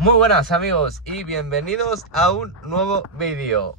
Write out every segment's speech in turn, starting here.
Muy buenas amigos y bienvenidos a un nuevo vídeo.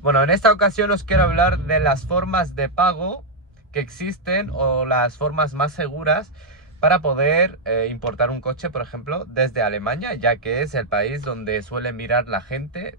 Bueno, en esta ocasión os quiero hablar de las formas de pago que existen o las formas más seguras para poder eh, importar un coche, por ejemplo, desde Alemania, ya que es el país donde suele mirar la gente,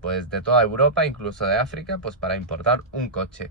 pues de toda Europa, incluso de África, pues para importar un coche.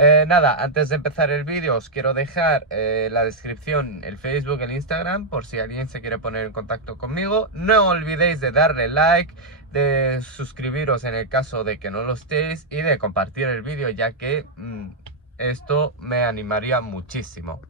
Eh, nada, antes de empezar el vídeo os quiero dejar eh, la descripción, el Facebook, el Instagram, por si alguien se quiere poner en contacto conmigo. No olvidéis de darle like, de suscribiros en el caso de que no lo estéis y de compartir el vídeo ya que mm, esto me animaría muchísimo.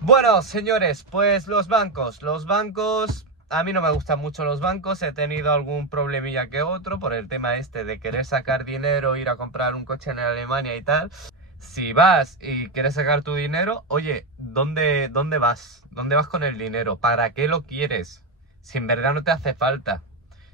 Bueno, señores, pues los bancos, los bancos a mí no me gustan mucho los bancos, he tenido algún problemilla que otro por el tema este de querer sacar dinero, ir a comprar un coche en Alemania y tal. Si vas y quieres sacar tu dinero, oye, ¿dónde, ¿dónde vas? ¿Dónde vas con el dinero? ¿Para qué lo quieres? Si en verdad no te hace falta.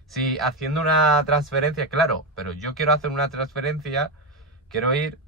Si haciendo una transferencia, claro, pero yo quiero hacer una transferencia, quiero ir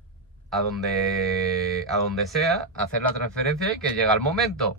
a donde, a donde sea, hacer la transferencia y que llegue el momento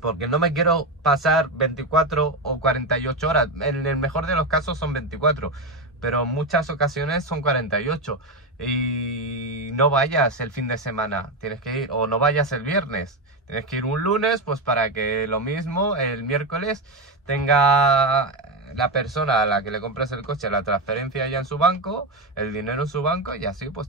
porque no me quiero pasar 24 o 48 horas. En el mejor de los casos son 24, pero en muchas ocasiones son 48. Y no vayas el fin de semana, tienes que ir, o no vayas el viernes, tienes que ir un lunes, pues para que lo mismo el miércoles tenga la persona a la que le compras el coche la transferencia ya en su banco, el dinero en su banco y así pues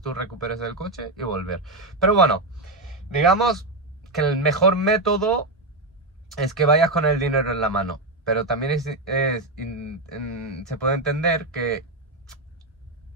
tú recuperes el coche y volver. Pero bueno, digamos que el mejor método es que vayas con el dinero en la mano. Pero también es, se puede entender que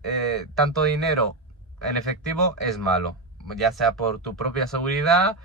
eh, tanto dinero en efectivo es malo. Ya sea por tu propia seguridad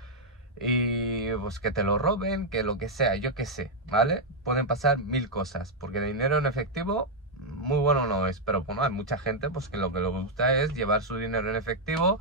y pues que te lo roben, que lo que sea, yo qué sé, ¿vale? Pueden pasar mil cosas. Porque el dinero en efectivo muy bueno no es. Pero bueno, hay mucha gente pues que lo que le gusta es llevar su dinero en efectivo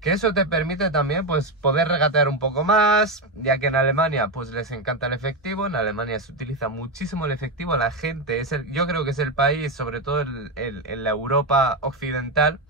que eso te permite también pues poder regatear un poco más, ya que en Alemania pues les encanta el efectivo, en Alemania se utiliza muchísimo el efectivo, la gente es el, yo creo que es el país, sobre todo en la Europa occidental,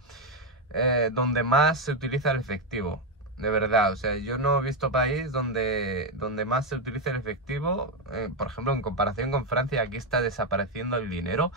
eh, donde más se utiliza el efectivo. De verdad, o sea, yo no he visto país donde, donde más se utilice el efectivo. Eh, por ejemplo, en comparación con Francia, aquí está desapareciendo el dinero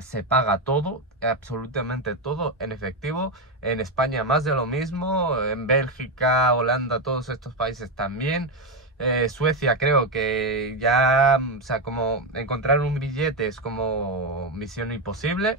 se paga todo, absolutamente todo en efectivo. En España más de lo mismo, en Bélgica, Holanda, todos estos países también. Eh, Suecia creo que ya, o sea, como encontrar un billete es como misión imposible.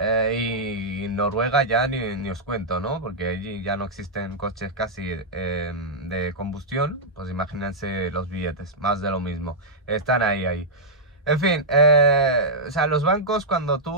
Eh, y Noruega ya ni, os cuento, ¿no? Porque allí ya no existen coches casi eh, de combustión. Pues imagínense los billetes, más de lo mismo. Están ahí, ahí. En fin, eh, o sea, los bancos cuando tú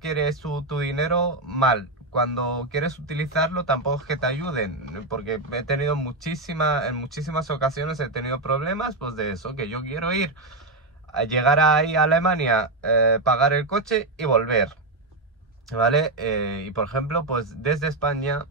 quieres tu, dinero, mal. Cuando quieres utilizarlo, tampoco es que te ayuden, porque he tenido muchísima, en muchísimas ocasiones he tenido problemas, pues de eso, que yo quiero ir a llegar ahí a Alemania, eh, pagar el coche y volver, ¿vale? Eh, y por ejemplo, pues desde España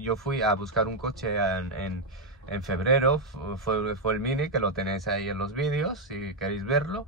yo fui a buscar un coche en en febrero, fue, el Mini, que lo tenéis ahí en los vídeos, si queréis verlo.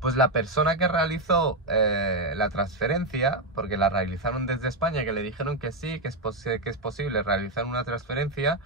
Pues la persona que realizó eh, la transferencia, porque la realizaron desde España, que le dijeron que sí, que es posible realizar una transferencia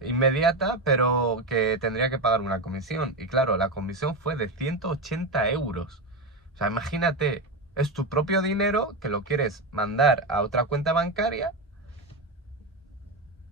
inmediata, pero que tendría que pagar una comisión. Y claro, la comisión fue de 180 euros. O sea, imagínate, es tu propio dinero que lo quieres mandar a otra cuenta bancaria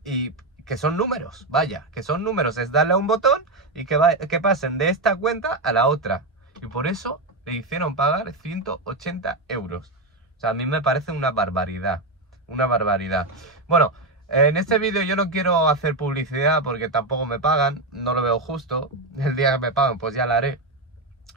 y que son números, vaya, que son números, es darle a un botón y que, que pasen de esta cuenta a la otra. Y por eso le hicieron pagar 180 euros. O sea, a mí me parece una barbaridad, una barbaridad. Bueno, en este vídeo yo no quiero hacer publicidad porque tampoco me pagan, no lo veo justo. El día que me pagan pues ya la haré.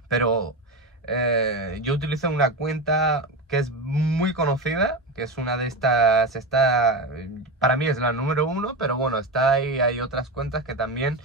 Pero eh, yo utilizo una cuenta que es muy conocida, que es una de estas, está, para mí es la número uno, pero bueno, está ahí, hay otras cuentas que también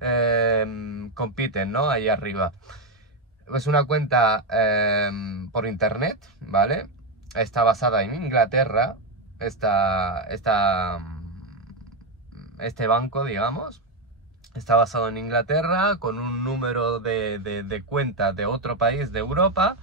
em, compiten, ¿no? Ahí arriba. Es una cuenta em, por internet, ¿vale? Está basada en Inglaterra, esta, esta, este banco, digamos, está basado en Inglaterra con un número de, de cuenta de otro país de Europa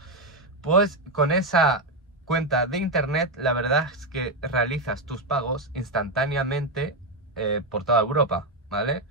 pues con esa cuenta de internet, la verdad es que realizas tus pagos instantáneamente eh, por toda Europa, ¿vale?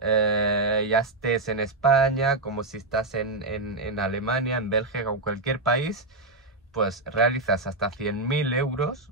eh, ya estés en España, como si estás en, en, Alemania, en Bélgica o cualquier país, pues realizas hasta 100.000 euros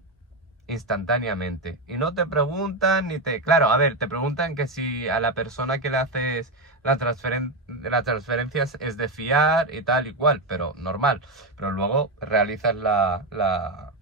instantáneamente. Y no te preguntan ni te... Claro, a ver, te preguntan que si a la persona que le haces la, transferen... la transferencia es de fiar y tal y cual, pero normal. Pero luego realizas la, la,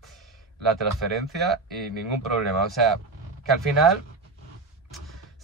la transferencia y ningún problema. O sea, que al final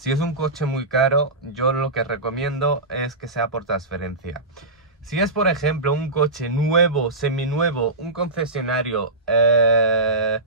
si es un coche muy caro, yo lo que recomiendo es que sea por transferencia. Si es, por ejemplo, un coche nuevo, seminuevo, un concesionario, eh,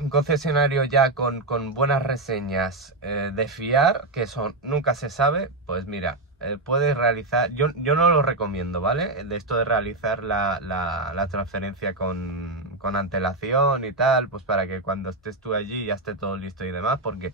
un concesionario ya con, buenas reseñas eh, de fiar, que eso nunca se sabe, pues mira, eh, puedes realizar, yo, yo, no lo recomiendo, ¿vale? De esto de realizar la, la, transferencia con, con, antelación y tal, pues para que cuando estés tú allí ya esté todo listo y demás, porque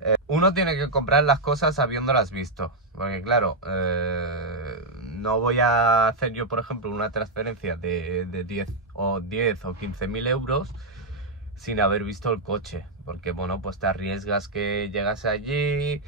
eh, uno tiene que comprar las cosas habiéndolas visto, porque claro, no voy a hacer yo, por ejemplo, una transferencia de, de 10 o 10 o 15 mil euros sin haber visto el coche, porque bueno, pues te arriesgas que llegas allí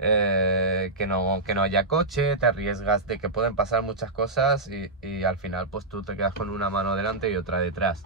eh, que, no, que no haya coche, te arriesgas de que pueden pasar muchas cosas y, al final pues tú te quedas con una mano delante y otra detrás.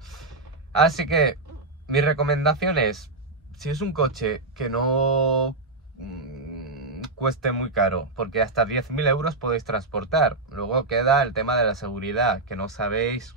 Así que mi recomendación es, si es un coche que no mm, cueste muy caro, porque hasta 10.000 euros podéis transportar. Luego queda el tema de la seguridad, que no sabéis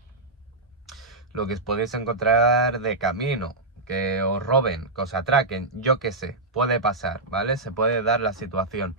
lo que os podéis encontrar de camino que os roben, que os atraquen, yo qué sé, puede pasar, ¿vale? Se puede dar la situación.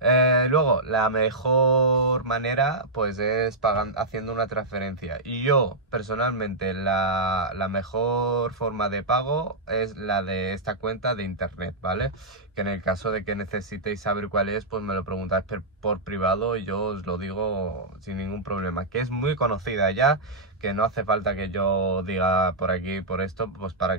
Eh, luego, la mejor manera, pues es pagando, haciendo una transferencia. Y yo, personalmente, la, la, mejor forma de pago es la de esta cuenta de internet, ¿vale? Que en el caso de que necesitéis saber cuál es, pues me lo preguntáis por, privado y yo os lo digo sin ningún problema. Que es muy conocida ya, que no hace falta que yo diga por aquí, por esto, pues para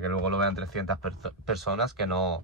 que luego lo vean 300 personas que no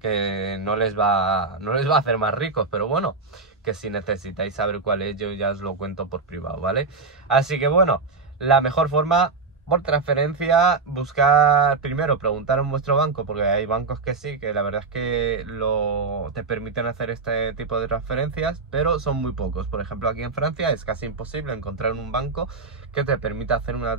que no les va no les va a hacer más ricos, pero bueno, que si necesitáis saber cuál es, yo ya os lo cuento por privado, ¿vale? Así que bueno, la mejor forma por transferencia, buscar primero, preguntar en vuestro banco, porque hay bancos que sí, que la verdad es que lo, te permiten hacer este tipo de transferencias, pero son muy pocos. Por ejemplo, aquí en Francia es casi imposible encontrar un banco que te permita hacer una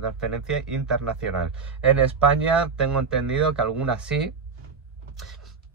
transferencia internacional. En España tengo entendido que algunas sí,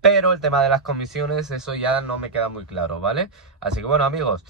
pero el tema de las comisiones, eso ya no me queda muy claro, ¿vale? Así que bueno, amigos,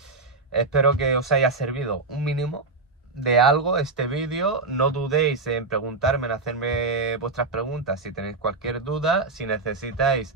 espero que os haya servido un mínimo de algo este vídeo. No dudéis en preguntarme, en hacerme vuestras preguntas si tenéis cualquier duda. Si necesitáis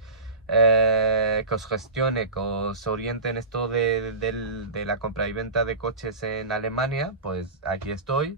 eh, que os gestione, que os oriente en esto de, la compra y venta de coches en Alemania, pues aquí estoy.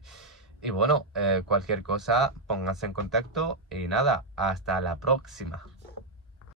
Y bueno, eh, cualquier cosa, pónganse en contacto y nada, hasta la próxima.